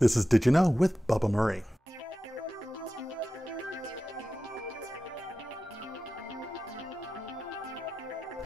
This is Didja Know with Bubba Murray.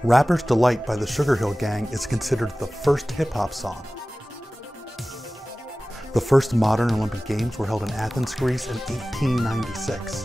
Rapper's Delight by the Sugarhill Gang is considered the first hip hop song. The first modern Olympic Games were held in Athens, Greece in 1896.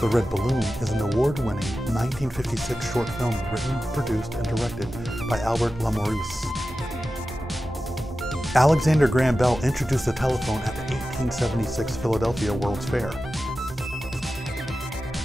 The Red Balloon is an award-winning 1956 short film written, produced, and directed by Albert Lamorisse. Alexander Graham Bell introduced the telephone at the 1876 Philadelphia World's Fair.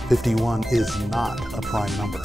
51 is not a prime number.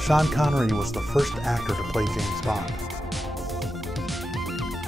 Sean Connery was the first actor to play James Bond.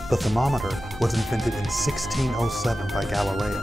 The thermometer was invented in 1607 by Galileo.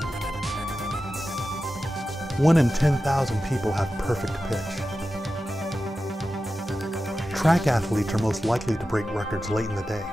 One in 10,000 people have perfect pitch. Track athletes are most likely to break records late in the day.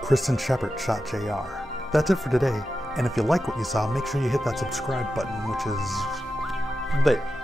Kristin Shepard shot JR. That's it for today. And if you like what you saw, make sure you hit that subscribe button, which is there.